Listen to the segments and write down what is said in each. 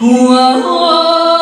Whoa.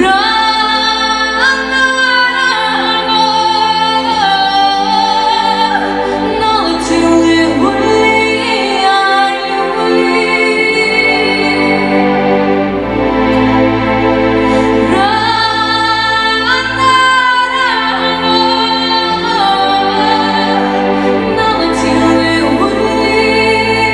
Run!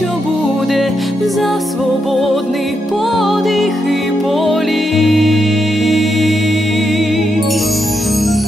що буде за свободний подих і полі.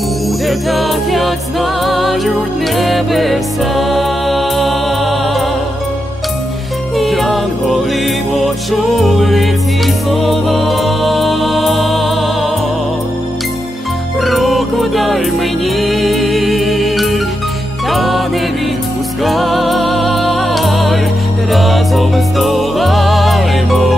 Буде так, як знають небеса, янголи почули.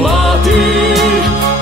мати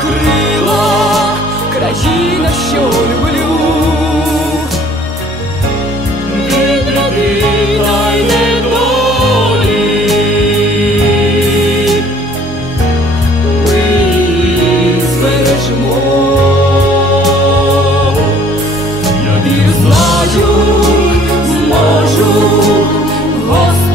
крила, країна, що не.